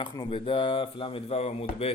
אנחנו בדף ל"ו עמוד ב'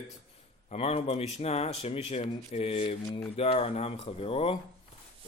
אמרנו במשנה שמי שמודר הנאה מחברו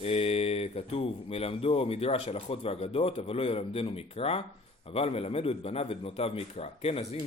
אה, כתוב מלמדו מדרש הלכות ואגדות אבל לא ילמדנו מקרא אבל מלמדו את בניו ואת בנותיו מקרא. כן אז אם,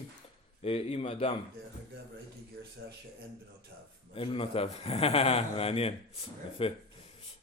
אה, אם אדם דרך אגב ראיתי גרסה שאין בנותיו. אין בנותיו. מעניין. יפה.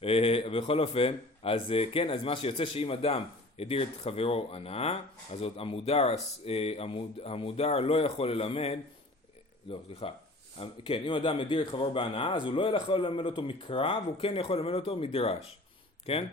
אה, בכל אופן אז כן אז מה שיוצא שאם אדם הדיר את חברו הנאה, אז עוד המודר, אה, המוד, המודר לא יכול ללמד, לא סליחה, כן אם אדם הדיר את חברו בהנאה אז הוא לא יכול ללמד אותו מקרא והוא כן יכול ללמד אותו מדרש, כן?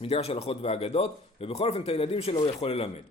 מדרש הלכות ואגדות ובכל אופן את הילדים שלו הוא יכול ללמד.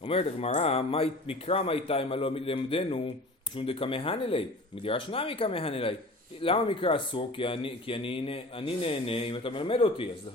אומרת הגמרא מקרא מה איתה אם הלא למדנו שום דקמהן אלי מדרש נמי כמהן אלי למה מקרא אסור? כי אני, כי אני, אני נהנה אם אתה מלמד אותי אז,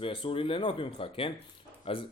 ואסור לי ליהנות ממך, כן? אז,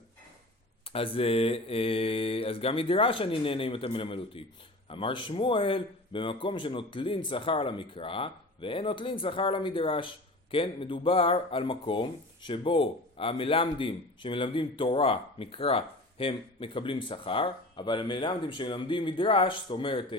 אז, אה, אה, אז גם מדרש אני נהנה אם אתה מלמד אותי. אמר שמואל, במקום שנוטלין שכר על המקרא, ואין נוטלין שכר על המדרש. כן, מדובר על מקום שבו המלמדים שמלמדים תורה, מקרא, הם מקבלים שכר, אבל המלמדים שמלמדים מדרש, זאת אומרת אה,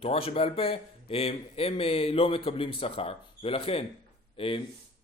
תורה שבעל פה, הם, הם לא מקבלים שכר, ולכן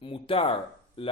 מותר ל...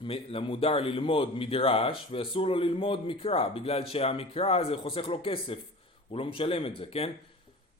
למודר ללמוד מדרש ואסור לו ללמוד מקרא בגלל שהמקרא הזה חוסך לו כסף. הוא לא משלם את זה כן?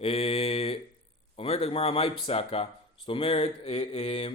אה, אומרת הגמרא מהי פסקה? זאת אומרת אה, אה,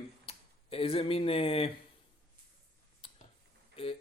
איזה מין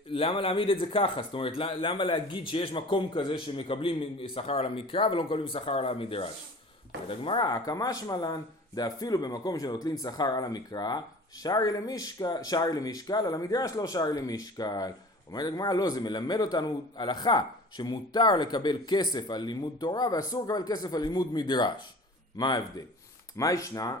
למה להעמיד את זה ככה? זאת אומרת למה להגיד שיש מקום כזה שמקבלים שכר על המקרא ולא מקבלים שכר על המדרש? אומרת הגמרא כמשמע לן דאפילו במקום שנוטלים שכר על המקרא שרי למשקל, שרי למשקל, על המדרש לא שרי למשקל. אומרת הגמרא לא, זה מלמד אותנו הלכה שמותר לקבל כסף על לימוד תורה ואסור לקבל כסף על לימוד מדרש. מה ההבדל? מה ישנה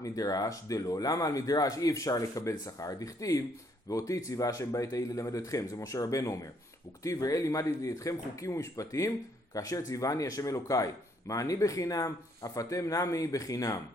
מדרש דלא? למה על מדרש אי אפשר לקבל שכר? דכתיב ואותי ציווה השם בעת ההיא ללמד אתכם, זה משה רבנו אומר. וכתיב ראה לימדתי אתכם חוקים ומשפטים כאשר ציווני השם אלוקיי. מה אני בחינם, אף אתם נמי בחינם.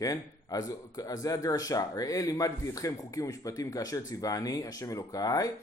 כן? אז, אז זה הדרשה, ראה לימדתי אתכם חוקים ומשפטים כאשר ציווני השם אלוקיי,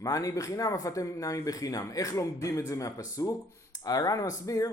מה אני בחינם אף אתם נמי בחינם. איך לומדים את זה מהפסוק? הר"ן מסביר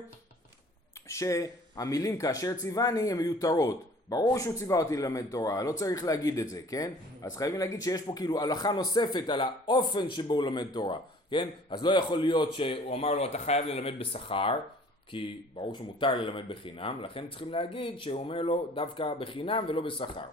שהמילים כאשר ציווני הן מיותרות. ברור שהוא ציווה אותי ללמד תורה, לא צריך להגיד את זה, כן? אז חייבים להגיד שיש פה כאילו הלכה נוספת על האופן שבו הוא לומד תורה, כן? אז לא יכול להיות שהוא אמר לו אתה חייב ללמד בשכר, כי ברור שמותר ללמד בחינם, לכן צריכים להגיד שהוא אומר לו דווקא בחינם ולא בשכר.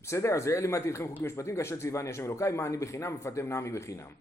בסדר? אז ראה לימדתי אתכם חוקים משפטים כאשר ציווני השם אלוקיי, מה אני בחינם ופתם נמי בחינם.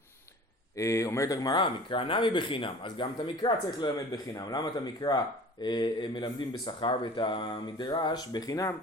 אה, אומרת הגמרא, מקרא נמי בחינם, אז גם את המקרא צריך ללמד בחינם. למה את המקרא אה, אה, מלמדים בשכר ואת המדרש בחינם?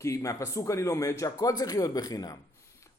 כי מהפסוק אני לומד שהכל צריך להיות בחינם.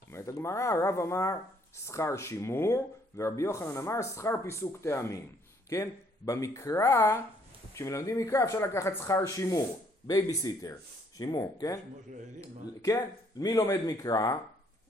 אומרת הגמרא, רב אמר שכר שימור, ורבי יוחנן אמר שכר פיסוק טעמים. כן? במקרא, כשמלמדים מקרא אפשר לקחת שכר שימור, בייביסיטר, שימור, כן? כן, מי לומד מקרא?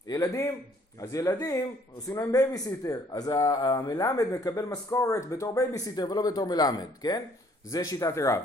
ילדים. אז ילדים עושים להם בייביסיטר, אז המלמד מקבל משכורת בתור בייביסיטר ולא בתור מלמד, כן? זה שיטת רב.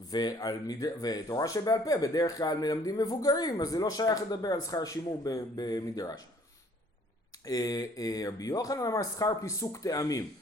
ועל. ותורה שבעל פה בדרך כלל מלמדים מבוגרים אז זה לא שייך לדבר על שכר שימור במדרש. אה, אה, רבי יוחנן אמר שכר פיסוק טעמים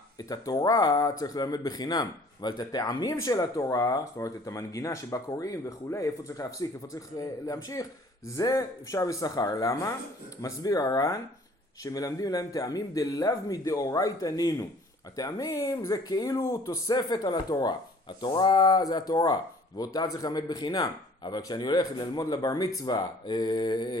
את התורה צריך ללמד בחינם, אבל את הטעמים של התורה, זאת אומרת את המנגינה שבה קוראים וכולי, איפה צריך להפסיק, איפה צריך אה, להמשיך, זה אפשר בשכר. למה? מסביר הר"ן שמלמדים להם טעמים דלאו מדאורייתא נינו. הטעמים זה כאילו תוספת על התורה. התורה זה התורה, ואותה צריך ללמד בחינם. אבל כשאני הולך ללמוד לבר מצווה, אה,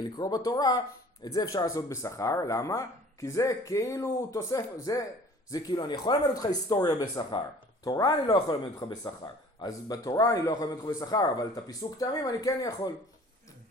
לקרוא בתורה, את זה אפשר לעשות בשכר. למה? כי זה כאילו תוספת, זה זה כאילו אני יכול ללמד אותך היסטוריה בשכר, תורה אני לא יכול ללמד אותך בשכר, אז בתורה אני לא יכול ללמד אותך בשכר, אבל את הפיסוק טעמים אני כן יכול.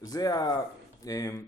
זה, ה, אמ,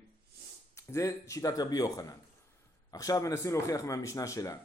זה שיטת רבי יוחנן. עכשיו מנסים להוכיח מהמשנה שלה.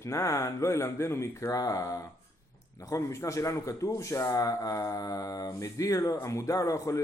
אתנן אה, לא ילמדנו מקרא, נכון? במשנה שלנו כתוב שהמדיר, לא, המודר לא יכול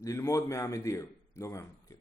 ללמוד מהמדיר. לא מה, כן.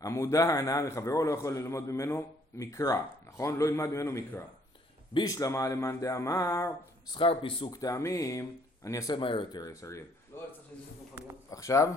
המודר הנאה מחברו לא יכול ללמוד ממנו מקרא. נכון? לא ילמד ממנו מקרא. בישלמה למאן דאמר, שכר פיסוק טעמים, אני אעשה מהר יותר, אריאל. לא, עכשיו?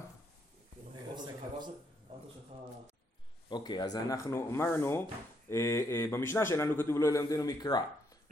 אוקיי, אז אנחנו אמרנו, אה, אה, במשנה שלנו כתוב לא ילמדנו מקרא.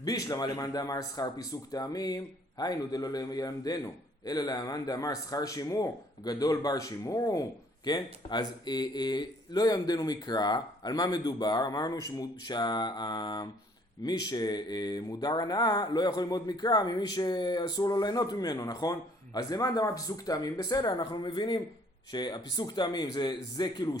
בישלמה למאן דאמר שכר פיסוק טעמים, היינו דלא ללמדנו, אלא למאן דאמר שכר שימור, גדול בר שימור כן? אז אה, אה, לא ילמדנו מקרא, על מה מדובר? אמרנו שמי שמודר הנאה לא יכול ללמוד מקרא ממי שאסור לו ליהנות ממנו, נכון? אז למאן דאמר פיסוק טעמים, בסדר, אנחנו מבינים שהפיסוק טעמים זה, זה כאילו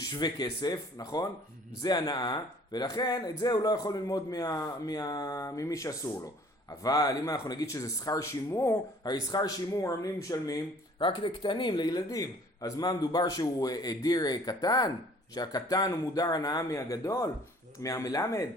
שווה כסף, נכון? זה הנאה, ולכן את זה הוא לא יכול ללמוד מה, מה, ממי שאסור לו. אבל אם אנחנו נגיד שזה שכר שימור, הרי שכר שימור עמלים משלמים רק לקטנים, לילדים. אז מה מדובר שהוא אה, דיר אה, קטן? שהקטן הוא מודר הנאה מהגדול? מהמלמד?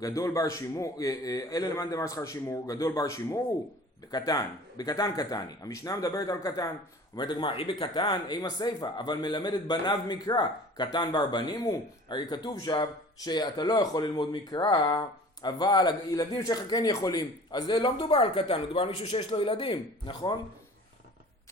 גדול בר שימור, אה, אלה למען דבר שכר שימור, גדול בר שימור הוא? בקטן, בקטן קטני. המשנה מדברת על קטן. אומרת הגמרא, היא בקטן, אימה סיפה, אבל מלמד את בניו מקרא. קטן בר בנים הוא? הרי כתוב שם שאתה לא יכול ללמוד מקרא, אבל הילדים שלך כן יכולים. אז לא מדובר על קטן, מדובר על מישהו שיש לו ילדים, נכון?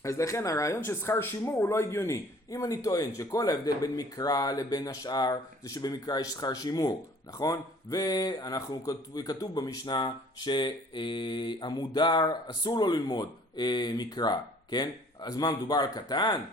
אז לכן הרעיון של שכר שימור הוא לא הגיוני. אם אני טוען שכל ההבדל בין מקרא לבין השאר זה שבמקרא יש שכר שימור, נכון? ואנחנו, כתוב במשנה שהמודר אסור לו ללמוד אה, מקרא, כן? אז מה מדובר על קטן?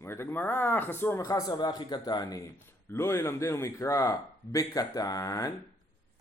אומרת הגמרא חסור מחסר ואחי קטני. לא ילמדנו מקרא בקטן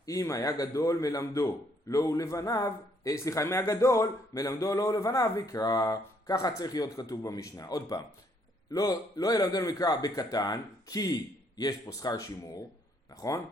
אם היה גדול מלמדו לא הוא לבניו, אה, סליחה אם היה גדול מלמדו לא הוא לבניו מקרא ככה צריך להיות כתוב במשנה. עוד פעם, לא, לא ילמדנו מקרא בקטן, כי יש פה שכר שימור, נכון?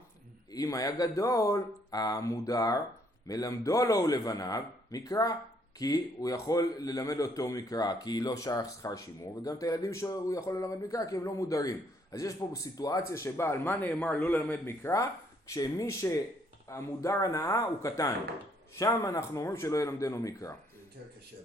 אם היה גדול, המודר, מלמדו לו ולבניו, מקרא, כי הוא יכול ללמד אותו מקרא, כי לא שייך שכר שימור, וגם את הילדים שלו הוא יכול ללמד מקרא, כי הם לא מודרים. אז יש פה סיטואציה שבה על מה נאמר לא ללמד מקרא, כשמי שהמודר הנאה הוא קטן. שם אנחנו אומרים שלא ילמדנו מקרא. זה יותר קשה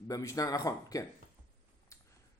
במשנה. נכון, כן.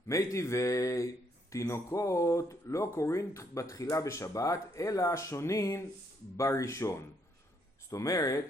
מי טבעי תינוקות לא קוראים בתחילה בשבת, אלא שונין בראשון. זאת אומרת,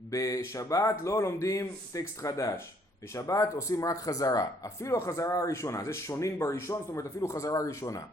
בשבת לא לומדים טקסט חדש. בשבת עושים רק חזרה, אפילו החזרה הראשונה, זה שונין בראשון, זאת אומרת אפילו חזרה ראשונה.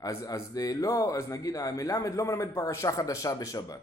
אז, אז אה, לא, אז נגיד המלמד לא מלמד פרשה חדשה בשבת.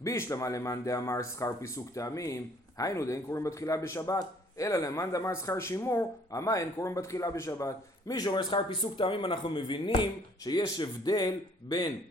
בישלמה למאן דאמר שכר פיסוק טעמים, היינו דאין קוראים בתחילה בשבת, אלא למאן דאמר שכר שימור, אמה אין קוראים בתחילה בשבת. מי שאומר שכר פיסוק טעמים אנחנו מבינים שיש הבדל בין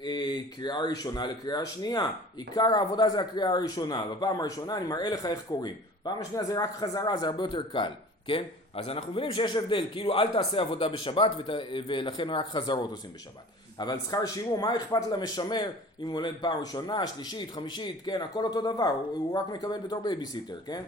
אה, קריאה ראשונה לקריאה שנייה. עיקר העבודה זה הקריאה הראשונה. בפעם הראשונה אני מראה לך איך קוראים. פעם השנייה זה רק חזרה, זה הרבה יותר קל, כן? אז אנחנו מבינים שיש הבדל, כאילו אל תעשה עבודה בשבת ות... ולכן רק חזרות עושים בשבת. אבל שכר שימור, מה אכפת למשמר אם הוא עולה פעם ראשונה, שלישית, חמישית, כן? הכל אותו דבר, הוא, הוא רק מקבל בתור בייביסיטר, כן?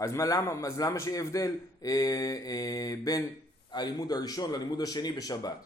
אז, מה, למה, אז למה שיהיה הבדל אה, אה, בין הלימוד הראשון ללימוד השני בשבת?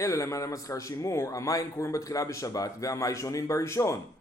אלא למאן דאמר שכר שימור, מאי קוראים בתחילה בשבת ומאי שונים בראשון.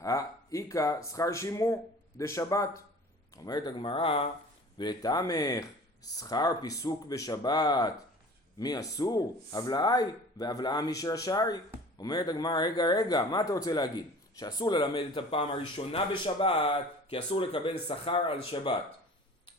הא איכא שכר שימור דשבת. אומרת הגמרא, ולטעמיך שכר פיסוק בשבת מי אסור? הבלעי והבלעה משרשרי. אומרת הגמרא, רגע רגע, מה אתה רוצה להגיד? שאסור ללמד את הפעם הראשונה בשבת, כי אסור לקבל שכר על שבת.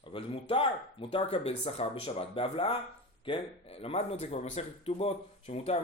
אבל מותר, מותר לקבל שכר בשבת בהבלעה. כן? למדנו את זה כבר במסכת כתובות, שמותר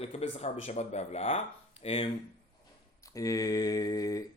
לקבל שכר בשבת בהבלעה. אמ, אה,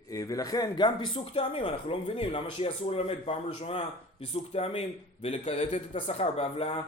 אה, ולכן גם פיסוק טעמים אנחנו לא מבינים למה שיהיה אסור ללמד פעם ראשונה פיסוק טעמים ולתת את השכר בהבלעה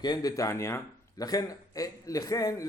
כן דתניא לכן, אה, לכן,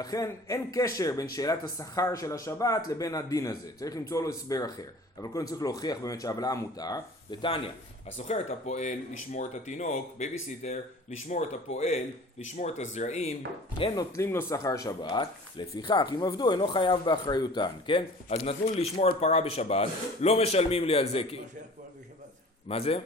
לכן אין קשר בין שאלת השכר של השבת לבין הדין הזה צריך למצוא לו הסבר אחר אבל קודם צריך להוכיח באמת שהבלעה מותר דתניא השוכר את הפועל לשמור את התינוק, בייביסיטר, לשמור את הפרה, לשמור את הזרעים, אין נותנים לו שכר שבת, לפיכך אם אבדו אינו חייב באחריותן, כן? אז נתנו לי לשמור על פרה בשבת, לא משלמים לי על זה כי... בשבת? מה זה?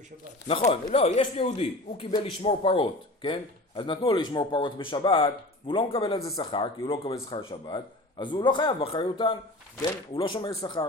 בשבת? נכון, לא, יש יהודי, הוא קיבל לשמור פרות, כן? אז נתנו לו לשמור פרות בשבת, והוא לא מקבל על זה שכר, כי הוא לא מקבל שכר שבת, אז הוא לא חייב באחריותן, כן? הוא לא שומר שכר.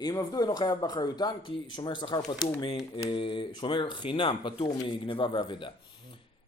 אם עבדו אינו חייב באחריותן כי שומר שכר פטור מ... אה, שומר חינם פטור מגניבה ואבדה.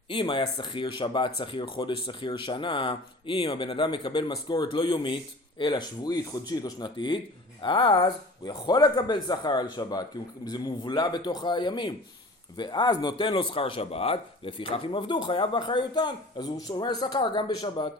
אם היה שכיר שבת, שכיר חודש, שכיר שנה, אם הבן אדם מקבל משכורת לא יומית, אלא שבועית, חודשית או שנתית, אז הוא יכול לקבל שכר על שבת, כי זה מובלע בתוך הימים. ואז נותן לו שכר שבת, לפיכך אם עבדו חייב באחריותן, אז הוא שומר שכר גם בשבת,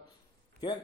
כן?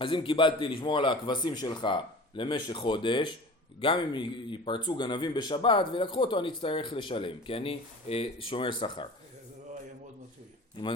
אז אם קיבלתי לשמור על הכבשים שלך למשך חודש, גם אם ייפרצו גנבים בשבת ולקחו אותו אני אצטרך לשלם, כי אני אה, שומר שכר. זה לא היה מאוד מצוי.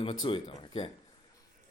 מצוי, אתה אומר, כן.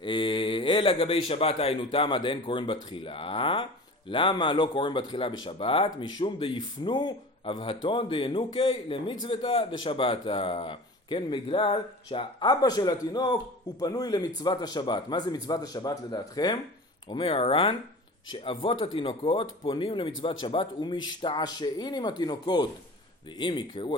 אה, אלא גבי שבת היינו תמה דאין קוראים בתחילה. למה לא קוראים בתחילה בשבת? משום דייפנו אבהתון דינוקי למצוותא דשבתא. כן, בגלל שהאבא של התינוק הוא פנוי למצוות השבת. מה זה מצוות השבת לדעתכם? אומר הר"ן שאבות התינוקות פונים למצוות שבת ומשתעשעים עם התינוקות ואם יקראו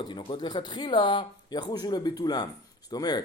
התינוקות לכתחילה יחושו לביטולם. זאת אומרת,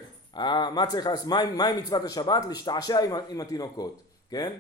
מה צריך לעשות, מה מצוות השבת? להשתעשע עם, עם התינוקות, כן?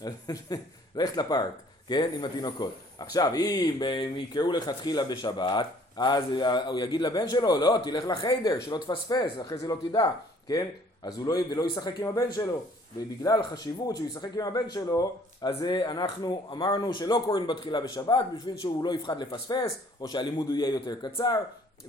ללכת לפארק, כן? עם התינוקות. עכשיו, אם הם יקראו לכתחילה בשבת, אז הוא יגיד לבן שלו, לא, תלך לחיידר, שלא תפספס, אחרי זה לא תדע, כן? אז הוא לא, ולא ישחק עם הבן שלו. ובגלל החשיבות שהוא ישחק עם הבן שלו, אז אנחנו אמרנו שלא קוראים בתחילה בשבת, בשביל שהוא לא יפחד לפספס, או שהלימוד יהיה יותר קצר,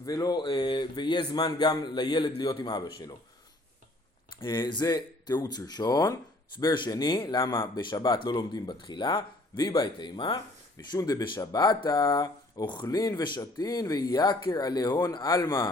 ולא, אה, ויהיה זמן גם לילד להיות עם אבא שלו. אה, זה תירוץ ראשון. הסבר שני, למה בשבת לא לומדים בתחילה, והיא בהתאמה, משום דבשבתא אוכלין ושתין וייקר עליהון עלמא.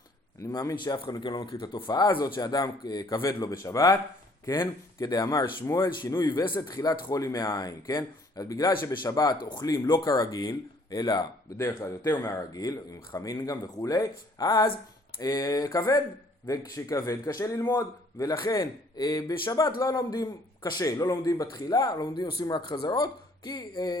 אני מאמין שאף אחד מכם לא מכיר את התופעה הזאת שאדם אה, כבד לו בשבת, כן? כדאמר שמואל שינוי וסת תחילת חולי מהעין, כן? אז בגלל שבשבת אוכלים לא כרגיל, אלא בדרך כלל יותר מהרגיל, עם חמין גם וכולי, אז אה, כבד, וכשכבד קשה ללמוד, ולכן אה, בשבת לא לומדים קשה, לא לומדים בתחילה, לומדים עושים רק חזרות, כי אה,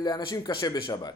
לאנשים קשה בשבת.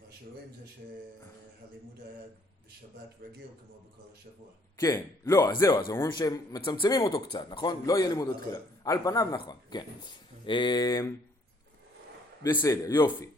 מה שרואים זה שהלימוד היה בשבת רגיל כמו בכל השבוע. כן, לא, אז זהו, אז אומרים שהם מצמצמים אותו קצת, נכון? לא יהיה לימוד התחילה. על פניו נכון, כן. אה, בסדר, יופי.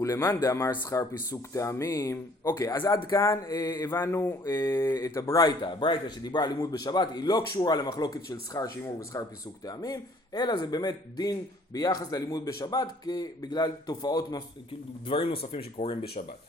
ולמאן דאמר שכר פיסוק טעמים, אוקיי, אז עד כאן אה, הבנו אה, את הברייתא, הברייתא שדיברה על לימוד בשבת היא לא קשורה למחלוקת של שכר שימור ושכר פיסוק טעמים, אלא זה באמת דין ביחס ללימוד בשבת בגלל תופעות, נוס, כאילו, דברים נוספים שקורים בשבת.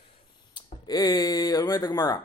אה, אומרת הגמרא,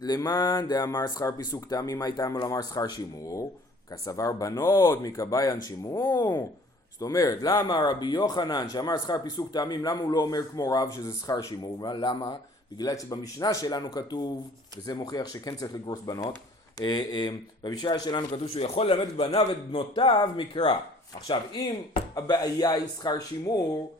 למאן דאמר שכר פיסוק טעמים, מה הייתה אמר שכר שימור? כסבר בנות מקביין שימור? זאת אומרת, למה רבי יוחנן שאמר שכר פיסוק טעמים, למה הוא לא אומר כמו רב שזה שכר שימור? למה? בגלל שבמשנה שלנו כתוב, וזה מוכיח שכן צריך לגרוס בנות, אה, אה, במשנה שלנו כתוב שהוא יכול ללמד את בניו ואת בנותיו מקרא. עכשיו, אם הבעיה היא שכר שימור,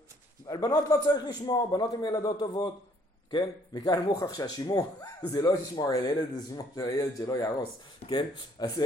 על בנות לא צריך לשמור, בנות הן ילדות טובות, כן? מכאן מוכח שהשימור זה לא לשמור על ילד, זה לשמור על הילד שלא יהרוס, כן? אז,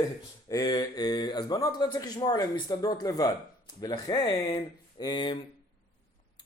אה, אז בנות לא צריך לשמור עליהן, מסתדרות לבד. ולכן, אמ,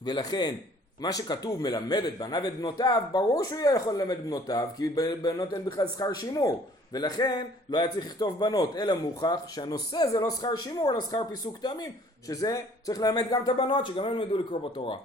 ולכן, מה שכתוב מלמד את בניו ואת בנותיו, ברור שהוא יהיה יכול ללמד בנותיו, כי בנות אין בכלל שכר שימור. ולכן לא היה צריך לכתוב בנות, אלא מוכח שהנושא זה לא שכר שימור, אלא שכר פיסוק טעמים, שזה צריך ללמד גם את הבנות, שגם הם ידעו לקרוא בתורה.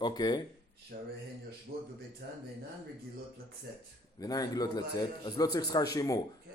אוקיי. שהרי הן יושבות בביתן ואינן רגילות לצאת. ואינן רגילות לצאת, אז לא צריך שכר שימור. כן,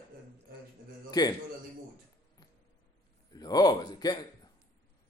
ולא כן. קשור ללימוד. לא, זה כן,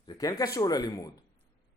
זה כן קשור ללימוד.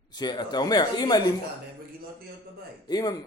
שאתה אומר, אם הלימוד... הן רגילות להיות בבית, אם הם...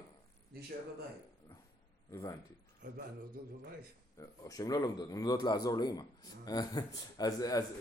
להישאר בבית. הבנתי. או שהן לא לומדות, הן לומדות לעזור לאימא. אז, אז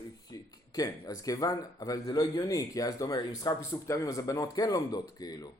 כן, אז כיוון, אבל זה לא הגיוני, כי אז אתה אומר, אם שכר פיסוק טעמים אז הבנות כן לומדות, כאילו.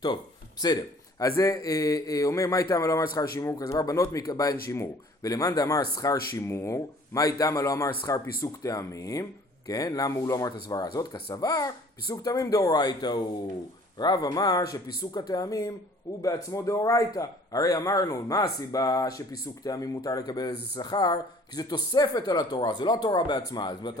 טוב, בסדר. אז זה אה, אה, אומר מה איתם לא אמר שכר שימור? כזה דבר בנות מקביים שימור. ולמאן דאמר שכר שימור מה איתם לא אמר שכר פיסוק טעמים? כן למה הוא לא אמר את הסברה הזאת? כסבר פיסוק טעמים דאורייתא הוא. רב אמר שפיסוק הטעמים הוא בעצמו דאורייתא. הרי אמרנו מה הסיבה שפיסוק טעמים מותר לקבל איזה שכר? כי זה תוספת על התורה זה לא התורה בעצמה. אז את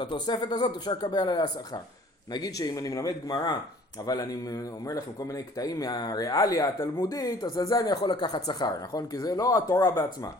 התוספת הזאת אפשר לקבל עליה שכר נגיד שאם אני מלמד גמרא אבל אני אומר לכם כל מיני קטעים מהריאליה התלמודית, אז על זה אני יכול לקחת שכר, נכון? כי זה לא התורה בעצמה.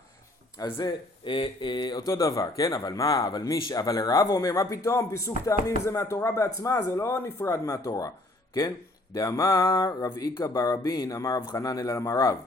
אז זה אה, אה, אותו דבר, כן? אבל מה, אבל מי ש... אבל הרב אומר, מה פתאום, פיסוק טעמים זה מהתורה בעצמה, זה לא נפרד מהתורה, כן? דאמר רב איכא ברבין, אמר רב חנן אל אמר רב.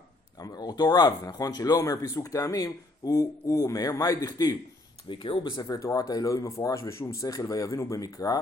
אותו רב, נכון? שלא אומר פיסוק טעמים, הוא, הוא אומר, מהי דכתיב? ויקראו בספר תורת האלוהים מפורש בשום שכל ויבינו במקרא,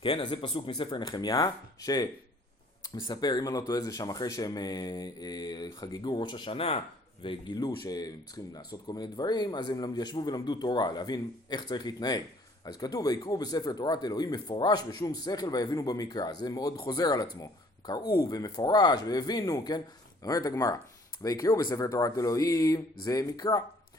כן, אז זה פסוק מספר נחמיה, שמספר, אם אני לא טועה זה שם אחרי שהם אה, אה, חגגו ראש השנה וגילו שהם צריכים לעשות כל מיני דברים, אז הם ישבו ולמדו תורה, להבין איך צריך להתנהג. אז כתוב ויקראו בספר תורת אלוהים מפורש בשום שכל ויבינו במקרא, זה מאוד חוזר על עצמו, קראו ומפורש והבינו, כן? אומרת הגמרא, ויקראו בספר תורת אלוהים זה מקרא,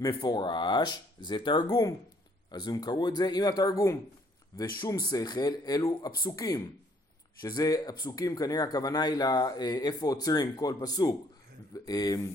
מפורש זה תרגום, אז הם קראו את זה עם התרגום, ושום שכל אלו הפסוקים, שזה הפסוקים כנראה הכוונה היא לאיפה עוצרים כל פסוק. אמ,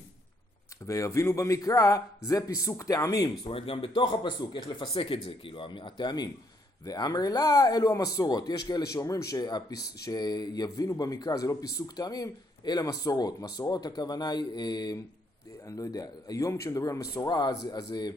ויבינו במקרא זה פיסוק טעמים, זאת אומרת גם בתוך הפסוק איך לפסק את זה, כאילו הטעמים. ואמר לה אלו המסורות, יש כאלה שאומרים שהפיס, שיבינו במקרא זה לא פיסוק טעמים אלא מסורות, מסורות הכוונה היא, אה, אני לא יודע, היום כשמדברים על מסורה אז, אז אה,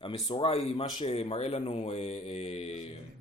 המסורה היא מה שמראה לנו אה, אה, אה, אה,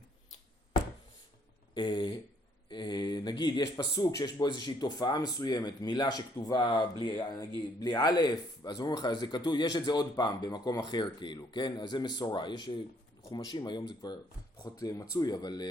נגיד יש פסוק שיש בו איזושהי תופעה מסוימת, מילה שכתובה בלי, נגיד, בלי א', אז אומרים לך, זה כתוב, יש את זה עוד פעם במקום אחר כאילו, כן? אז זה מסורה. יש אה, חומשים, היום זה כבר פחות אה, מצוי, אבל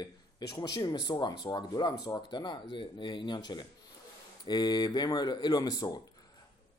יש חומשים עם מסורה, מסורה גדולה, מסורה קטנה, זה עניין שלם. והם אלו המסורות.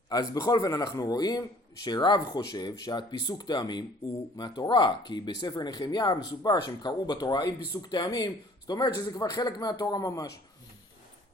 אז בכל אופן אנחנו רואים שרב חושב שהפיסוק טעמים הוא מהתורה, כי בספר נחמיה מסופר שהם קראו בתורה עם פיסוק טעמים זאת אומרת שזה כבר חלק מהתורה ממש.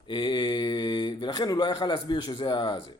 אה, ולכן הוא לא יכל להסביר שזה הזה.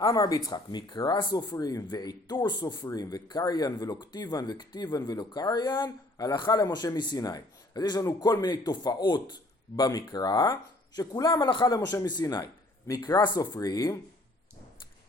אמר ביצחק, מקרא סופרים ועיטור סופרים וקריין ולא כתיבן וכתיבן ולא קריין, הלכה למשה מסיני. אז יש לנו כל מיני תופעות במקרא, שכולם הלכה למשה מסיני. מקרא סופרים,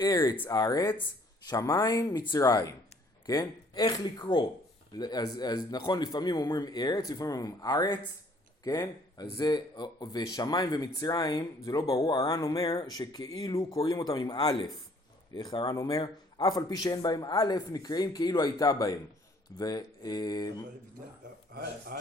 ארץ ארץ, שמיים מצרים, כן? איך לקרוא? אז, אז נכון, לפעמים אומרים ארץ, לפעמים אומרים ארץ, כן? אז זה, ושמיים ומצרים, זה לא ברור, הר"ן אומר שכאילו קוראים אותם עם א', איך הר"ן אומר? אף על פי שאין בהם א', נקראים כאילו הייתה בהם. ו...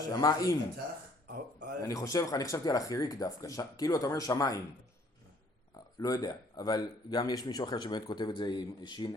שמיים. אני חושב, אני חשבתי על החיריק דווקא, כאילו אתה אומר שמיים. לא יודע, אבל גם יש מישהו אחר שבאמת כותב את זה עם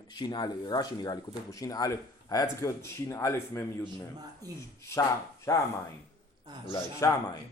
שין א', רש"י נראה לי, כותב פה שין א', היה צריך להיות שין א' מ' י' מ'. שמיים. אה, אולי שמיים.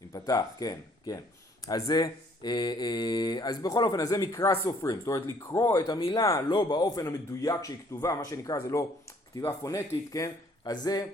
עם פתח, כן, כן. אז זה, אה, אה, אז בכל אופן, אז זה מקרא סופרים. זאת אומרת, לקרוא את המילה לא באופן המדויק שהיא כתובה, מה שנקרא זה לא כתיבה פונטית, כן? אז זה,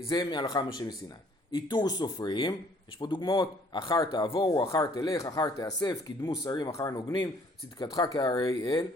זה מהלכה משה מסיני. איתור סופרים, יש פה דוגמאות, אחר תעבורו, אחר תלך, אחר תאסף, קידמו שרים, אחר נוגנים, צדקתך כהרי אל.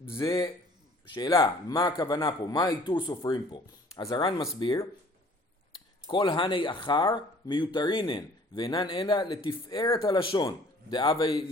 זה שאלה, מה הכוונה פה? מה איתור סופרים פה? אז הר"ן מסביר כל הני אחר מיותרינן ואינן אלא לתפארת הלשון. דאבי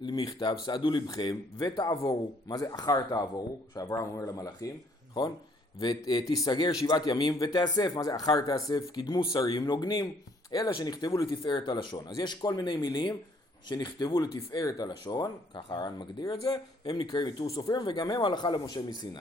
למכתב סעדו לבכם ותעבורו. מה זה אחר תעבורו? שאברהם אומר למלאכים נכון? ותיסגר שבעת ימים ותאסף. מה זה אחר תאסף? קדמו שרים נוגנים אלא שנכתבו לתפארת הלשון. אז יש כל מיני מילים שנכתבו לתפארת הלשון ככה הר"ן מגדיר את זה הם נקראים עיטור סופרים וגם הם הלכה למשה מסיני.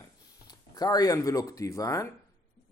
קריין ולא כתיבן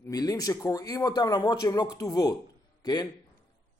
מילים שקוראים אותם למרות שהן לא כתובות, כן?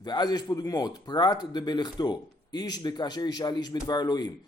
ואז יש פה דוגמאות, פרט דבלכתו, איש דכאשר ישאל איש בדבר אלוהים,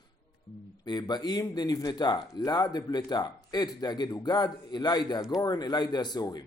באים דנבנתה, לה דפלטה, עת דאגד וגד, אלי דאגורן, אלי דאסורים.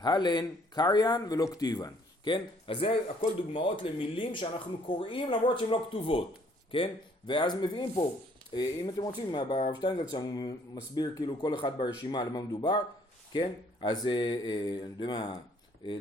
הלן קריין ולא כתיבן, כן? אז זה הכל דוגמאות למילים שאנחנו קוראים למרות שהן לא כתובות, כן? ואז מביאים פה, אה, אם אתם רוצים, ברב שטיינזלץ שם מסביר כאילו כל אחד ברשימה על מה מדובר, כן? אז אה, אה, אני יודע מה, אה,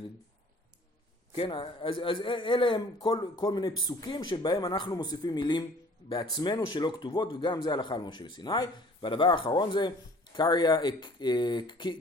כן? אז, אז אלה הם כל, כל מיני פסוקים שבהם אנחנו מוסיפים מילים בעצמנו שלא כתובות וגם זה הלכה למשה סיני והדבר האחרון זה קריה,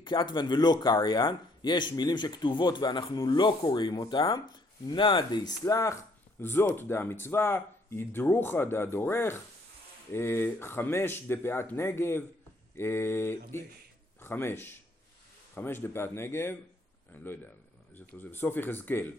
קטוון ולא קריין יש מילים שכתובות ואנחנו לא קוראים אותם נא דיסלח זאת דה מצווה ידרוכה דה דורך חמש דפאת נגב חמש חמש דפאת נגב, אני לא יודע, זה, בסוף יחזקאל,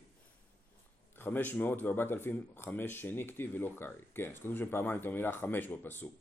חמש מאות וארבעת אלפים חמש שני כתיב ולא קרעי, כן, אז כתוב שם פעמיים את המילה חמש בפסוק.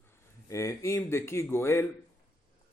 אה, אם דקי גואל,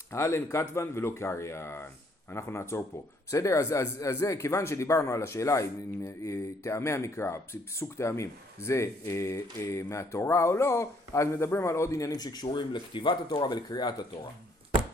הלן כתבן ולא קריין. אנחנו נעצור פה. בסדר? אז, אז, אז זה, כיוון שדיברנו על השאלה אם אה, טעמי המקרא, פסוק טעמים, זה אה, אה, מהתורה או לא, אז מדברים על עוד עניינים שקשורים לכתיבת התורה ולקריאת התורה.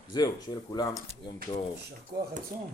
זהו, שיהיה לכולם יום טוב. יישר כוח עצום.